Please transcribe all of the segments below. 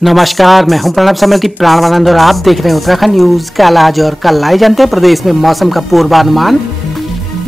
नमस्कार, मैं हूँ प्रणब समल की प्राणवानंद और आप देख रहे हैं उत्तराखंड न्यूज़ कल आज और कल आए जानते हैं प्रदेश में मौसम का पूर्वानुमान।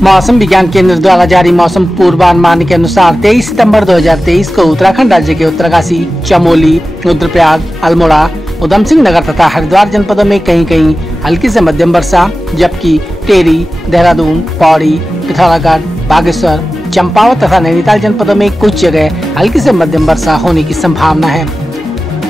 मौसम विज्ञान केंद्र द्वारा जारी मौसम पूर्वानुमान के अनुसार 23 सितंबर 2023 को उत्तराखंड राज्य के उत्तरकाशी, चमोली, रुद्रप्रयाग, अल्मोड़ा उधम सिंह नगर तथा हरिद्वार जनपदों में कहीं कहीं हल्की से मध्यम वर्षा, जबकि टेरी देहरादून, पौड़ी, पिथौरागढ़, बागेश्वर, चंपावत तथा नैनीताल जनपदों में कुछ जगह हल्की से मध्यम वर्षा होने की संभावना है।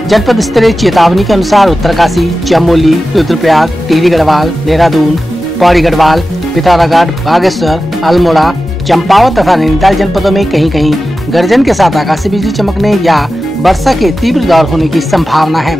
जनपद स्तरीय चेतावनी के अनुसार उत्तरकाशी, चमोली, रुद्रप्रयाग, टिहरी गढ़वाल, देहरादून, पौड़ी गढ़वाल, पिथौरागढ़, बागेश्वर, अल्मोड़ा, चंपावत तथा नैनीताल जनपदों में कहीं कहीं गर्जन के साथ आकाशीय बिजली चमकने या वर्षा के तीव्र दौर होने की संभावना है।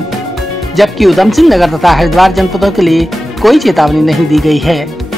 जबकि उधम सिंह नगर तथा हरिद्वार जनपदों के लिए कोई चेतावनी नहीं दी गई है।